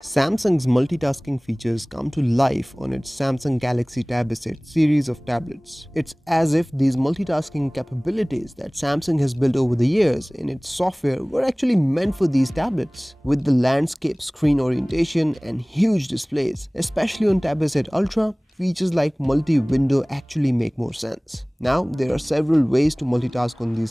Samsung's multitasking features come to life on its Samsung Galaxy Tab S8 series of tablets. It's as if these multitasking capabilities that Samsung has built over the years in its software were actually meant for these tablets. With the landscape screen orientation and huge displays, especially on Tab S8 Ultra, features like multi-window actually make more sense. Now, there are several ways to multitask on these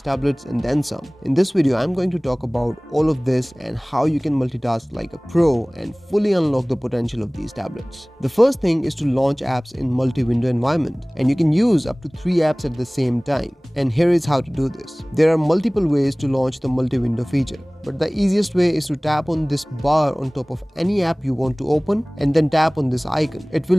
tablets and then some. In this video, I'm going to talk about all of this and how you can multitask like a pro and fully unlock the potential of these tablets. The first thing is to launch apps in multi-window environment and you can use up to three apps at the same time. And here is how to do this. There are multiple ways to launch the multi-window feature, but the easiest way is to tap on this bar on top of any app you want to open and then tap on this icon. It will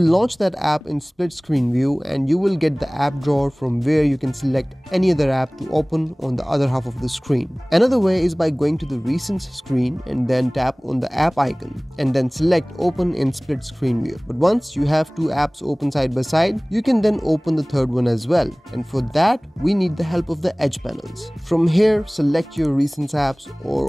launch that app in split screen view and you will get the app drawer from where you can select any other app to open on the other half of the screen. Another way is by going to the recent screen and then tap on the app icon and then select open in split screen view. But once you have two apps open side by side, you can then open the third one as well. And for that, we need the help of the edge panels. From here, select your recent apps or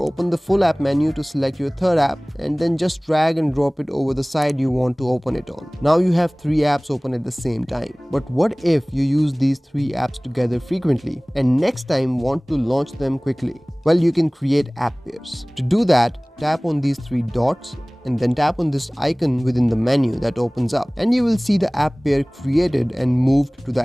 open the full app menu to select your third app and then just drag and drop it over the side you want to open it on. Now you have three apps open at the same time. But what if you use these three apps together frequently and next time want to launch them quickly? Well, you can create app pairs. To do that, tap on these three dots and then tap on this icon within the menu that opens up and you will see the app pair created and moved to the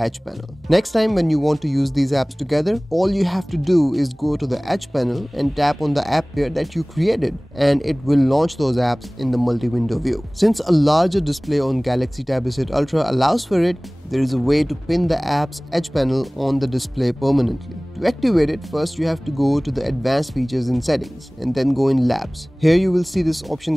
edge panel. Next time when you want to use these apps together, all you have to do is go to the edge panel and tap on the app pair that you created and it will launch those apps in the multi-window view. Since a larger display on Galaxy Tab S8 Ultra allows for it, there is a way to pin the app's edge panel on the display permanently. To activate it, first you have to go to the advanced features in settings and then go in labs. Here you will see this option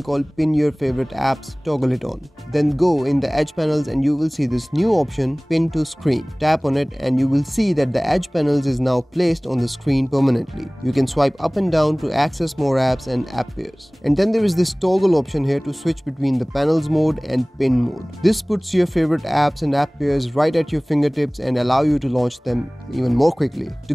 called pin your favorite apps, toggle it on. Then go in the edge panels and you will see this new option pin to screen. Tap on it and you will see that the edge panels is now placed on the screen permanently. You can swipe up and down to access more apps and app pairs. And then there is this toggle option here to switch between the panels mode and pin mode. This puts your favorite apps and app pairs right at your fingertips and allow you to launch them even more quickly. To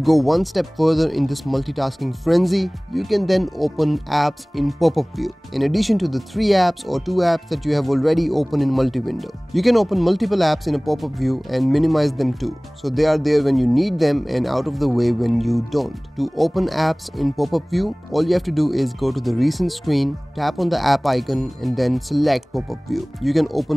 go one step further in this multitasking frenzy, you can then open apps in pop-up view. In addition to the three apps or two apps that you have already opened in multi-window. You can open multiple apps in a pop-up view and minimize them too. So they are there when you need them and out of the way when you don't. To open apps in pop-up view, all you have to do is go to the recent screen, tap on the app icon and then select pop-up view. You can open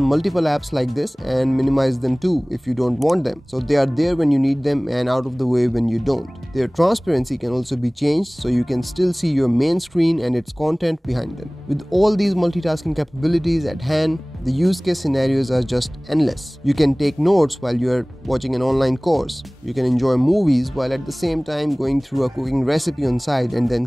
multiple apps like this and minimize them too if you don't want them. So they are there when you need them and out of the way when you don't. Their transparency can also be changed so you can still see your main screen and its content behind them. With all these multitasking capabilities at hand, the use case scenarios are just endless. You can take notes while you're watching an online course. You can enjoy movies while at the same time going through a cooking recipe on site and then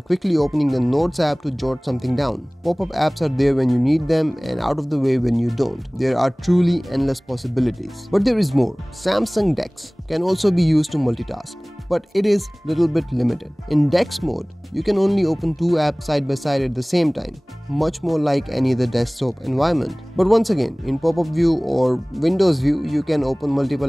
quickly opening the Notes app to jot something down. Pop-up apps are there when you need them and out of the way when you don't. There are truly endless possibilities. But there is more. Samsung DeX can also be used to multitask but it is little bit limited. In DeX mode, you can only open two apps side by side at the same time, much more like any other desktop environment. But once again, in pop-up view or Windows view, you can open multiple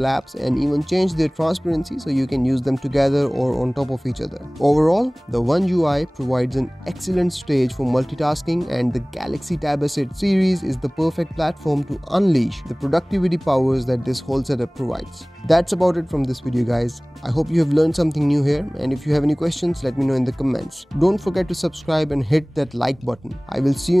apps and even change their transparency so you can use them together or on top of each other. Overall, the One UI provides an excellent stage for multitasking and the Galaxy Tab S8 series is the perfect platform to unleash the productivity powers that this whole setup provides. That's about it from this video guys. I hope you have learned something new here and if you have any questions let me know in the comments. Don't forget to subscribe and hit that like button. I will see you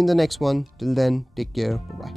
in the next one. Till then take care. Bye.